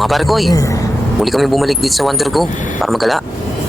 Mga pare ko eh, muli kami bumalik dito sa Wonder Go para magala.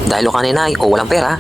Dahil o kanina ay o walang pera,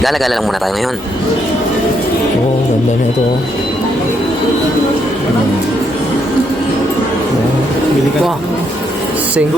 gala-gala lang muna tayo ngayon. Oo, oh, ganda na ito. oh. Bili ka Wow. Sing.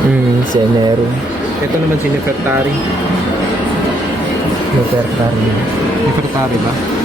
Hmm, Senero. Ito naman si Nefertari. Nefertari. Nefertari ba?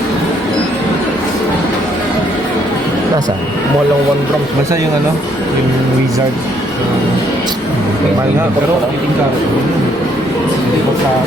Nasa? Walang one drums. Basta yung ano, yung wizard. Mahal nga, pero. Hindi ko sa...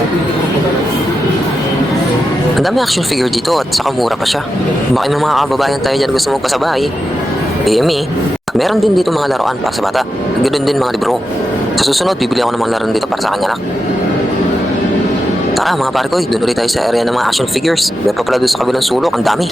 Ang dami action figure dito at saka mura pa siya. Baka may mga kababayan tayo dyan gusto magpasabay. PME, meron din dito mga laruan para sa bata. Ganoon din mga libro. Sa susunod, bibili ako ng mga laruan dito para sa kanya anak. Tara mga pare ko, doon ulit tayo sa area ng mga action figures. Meron pa pala doon sa kabilang sulok, ang dami.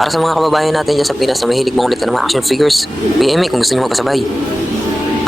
Para sa mga kababayan natin dyan sa Pinas na mahilig mangulit ng mga action figures, PME kung gusto niyo magpasabay.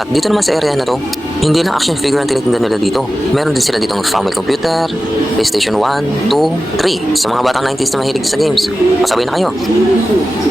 At dito naman sa area na to, hindi lang action figure ang tinitinda nila dito. Meron din sila dito ng family computer, PlayStation 1, 2, 3. Sa mga batang 90s na mahilig sa games, pasabay na kayo.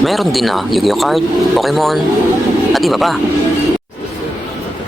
Meron din na Yu-Gi-Oh card, Pokemon, at iba pa.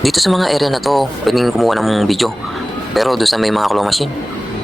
Dito sa mga area na to, pwedeng kumuha ng video. Pero doon sa may mga claw machine,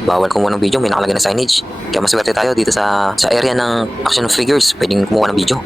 bawal kumuha ng video, may nakalagay na signage. Kaya maswerte tayo dito sa sa area ng action figures, pwedeng kumuha ng video.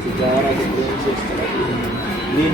Lin.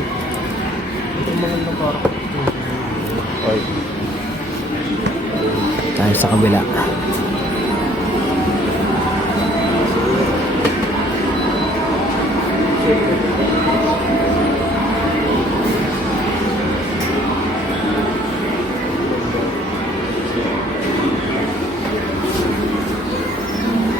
Tayo sa kabila.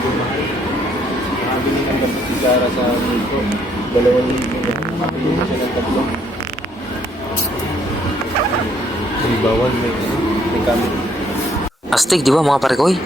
Nakabili ng ganito sigara sa nito. Dalawang libo na. Nakabili na siya ng tatlo. May bawal, may, kami. Astig, di ba mga pare ko eh?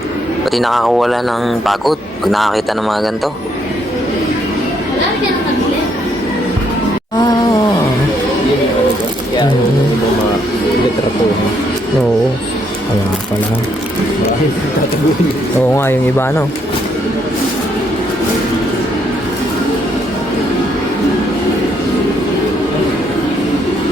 Pati nakakawala ng pagod pag nakakita ng mga ganito. Ah. Yun yung ano ba? Kaya ano yung mga litrato. Oo. Kaya pala. Oo nga, yung iba ano.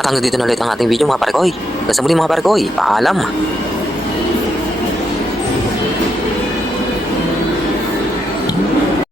At hanggang dito na ulit ang ating video mga pare ko. Hanggang sa muli mga pare ko. Paalam!